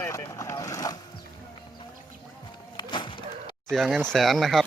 ช่ไปเมื่อเช้าเสียเงินแสนนะครับ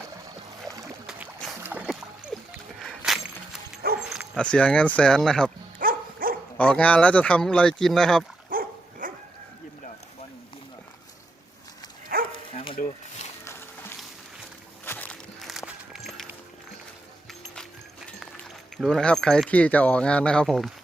อะเสียเงินแสนนะครับ ออกงานแล้วจะทำอะไรกินนะครับยิ้มเหรอบอลยิ้มเหรอนะมาดูดูนะครับ ใครที่จะออกงานนะครับผม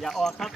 อย่าออกครับ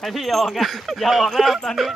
ให้พี่อย่าออกกันอย่าออกแล้วตอนนี้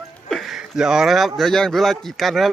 อย่าออกนะครับ เดี๋ยวแย่งธุรกิจกันครับ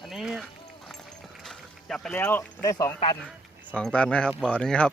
อันนี้ จับไปแล้วได้สองตันสองตันนะครับบ่อนี้ครับ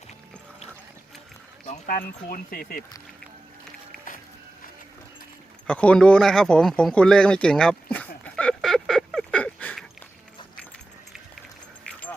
สองตันคูณสี่สิบขอบคุณดูนะครับผมผมคุณเลขไม่เก่งครับ ก็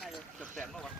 น่าจะเกือบแสนมากกว่า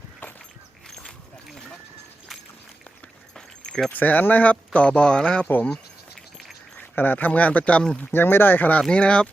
แปดหมื่นมั้ง เกือบแสนนะครับ ต่อบ่อนะครับผม ขนาดทำงานประจำยังไม่ได้ขนาดนี้นะครับ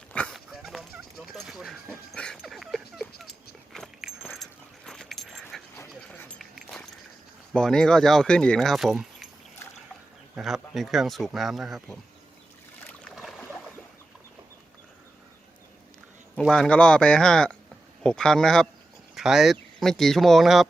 บ่อนี้ก็จะเอาขึ้นอีกนะครับผมนะครับ มีเครื่องสูบน้ำนะครับผมเมื่อวานก็ล่อไปห้าหกพันนะครับ ขายไม่กี่ชั่วโมงนะครับ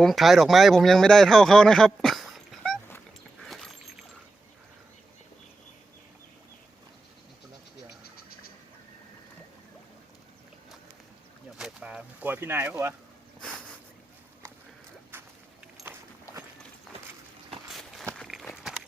ผมขายดอกไม้ผมยังไม่ได้เท่าเขานะครับ เงียบเลยปลากลัวพี่นายปะวะ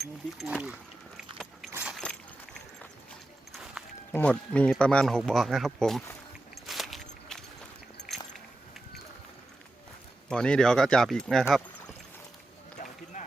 นี่บิ๊กอูทั้งหมดมีประมาณหกบ่อนะครับผม บ่อนี้เดี๋ยวก็จับอีกนะครับ จับอาทิตย์หน้า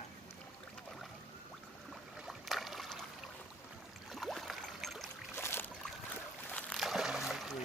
นี่บิ๊กอู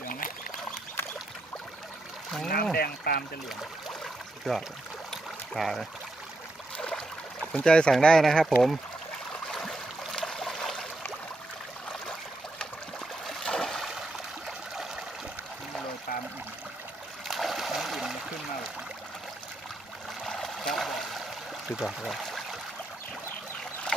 เหลืองไหมน้ำแดงปาล์มจะเหลืองยอดตายสนใจสั่งได้นะครับผม นี่เลยปาล์มอิ่มน้ำอิ่มมันขึ้นมาแบบครับบอกสุดยอดครับ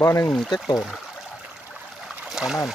บ่อหนึ่งเจ๊กโตนประมาณ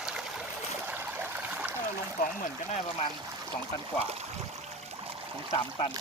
ถ้าลงของเห มือนก็น่าประมาณสองตันกว่าถึงสามตัน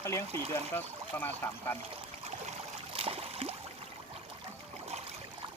ถ้าเลี้ยงสี่เดือนก็ประมาณสามตัน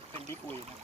เป็นบิ๊กอุยนะ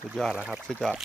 สุดยอดแล้วครับ สุดยอด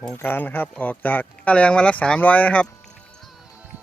โครงการนะครับ ออกจากค่าแรงวันละสามร้อยนะครับ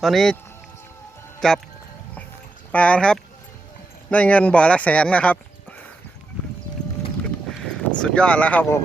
ตอนนี้จับปลาครับ ได้เงินบ่อละแสนนะครับ สุดยอดแล้วครับผม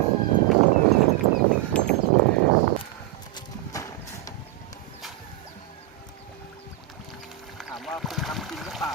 ถามว่าคุณทำจริงหรือเปล่า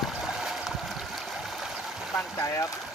ตั้งใจครับ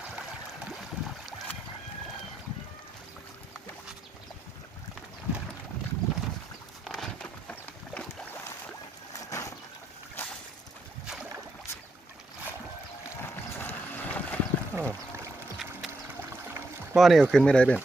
บ่อนี่เอาขึ้นไม่ได้เป็น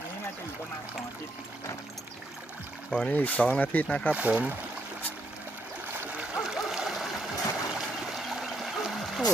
อันนี้น่าจะอยู่ประมาณสองอาทิตย์บ่อนี้อีกสองอาทิตย์นะครับผมโอ้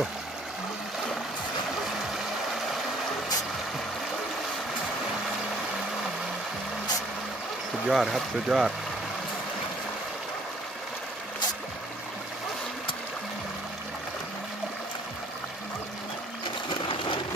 สุดยอดครับ สุดยอด